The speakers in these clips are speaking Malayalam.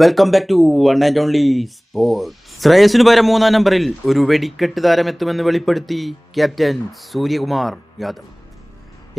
Welcome back to one and only sports ശ്രേയസിന് പകരം മൂന്നാം നമ്പറിൽ ഒരു വെടിക്കെട്ട് താരം എത്തുമെന്ന് വെളിപ്പെടുത്തി ക്യാപ്റ്റൻ സൂര്യകുമാർ യാദവ്.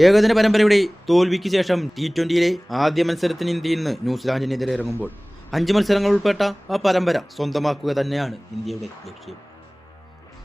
ഏകദിന പരമ്പരയുടെ തോൽവിക്ക് ശേഷം ടി ട്വന്റിയിലെ ആദ്യ മത്സരത്തിന് ഇന്ത്യ ഇന്ന് ന്യൂസിലാൻഡിനെതിരെ ഇറങ്ങുമ്പോൾ അഞ്ച് മത്സരങ്ങൾ ഉൾപ്പെട്ട ആ പരമ്പര സ്വന്തമാക്കുക തന്നെയാണ് ഇന്ത്യയുടെ ലക്ഷ്യം.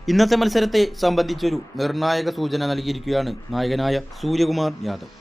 ഇന്നത്തെ മത്സരത്തെ സംബന്ധിച്ചൊരു നിർണായക സൂചന നൽകിയിരിക്കുകയാണ് നായകനായ സൂര്യകുമാർ യാദവ്.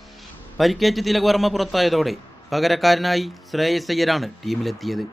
പരിക്കേറ്റ് തിലക് വർമ്മ പുറത്തായതോടെ പകരക്കാരനായി ശ്രേയസ് അയ്യരാണ് ടീമിലെത്തിയത്.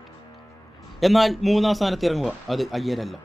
എന്നാൽ മൂന്നാം സ്ഥാനത്ത് ഇറങ്ങുക അത് അയ്യരല്ല.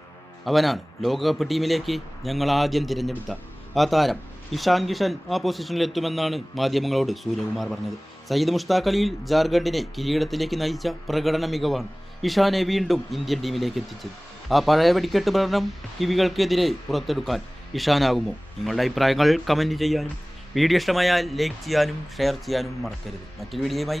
അവനാണ് ലോകകപ്പ് ടീമിലേക്ക് ഞങ്ങൾ ആദ്യം തിരഞ്ഞെടുത്ത. ആ താരം ഇഷാൻ കിഷൻ ആ പൊസിഷനിൽ എത്തുമെന്നാണ് മാധ്യമങ്ങളോട് സൂര്യകുമാർ പറഞ്ഞത്. സയ്യിദ് മുഷ്താഖ് അലിയിൽ ജാർഖണ്ഡിനെ കിരീടത്തിലേക്ക് നയിച്ച പ്രകടന മികവാണ് ഇഷാനെ വീണ്ടും ഇന്ത്യൻ ടീമിലേക്ക് എത്തിച്ചത്. ആ പഴയ വെടിക്കെട്ട് പ്രകടനം കിവികൾക്കെതിരെ പുറത്തെടുക്കാൻ ഇഷാനാകുമോ? നിങ്ങളുടെ അഭിപ്രായങ്ങൾ കമന്റ് ചെയ്യാനും വീഡിയോ ഇഷ്ടമായാൽ ലൈക്ക് ചെയ്യാനും ഷെയർ ചെയ്യാനും മറക്കരുത്. മറ്റൊരു വീഡിയോയുമായി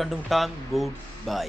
കണ്ടുമുട്ടാം. Good bye.